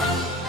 Bye.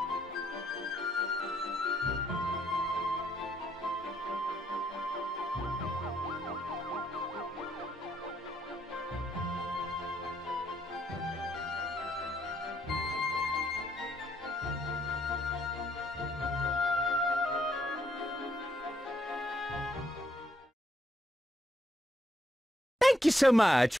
Thank you so much.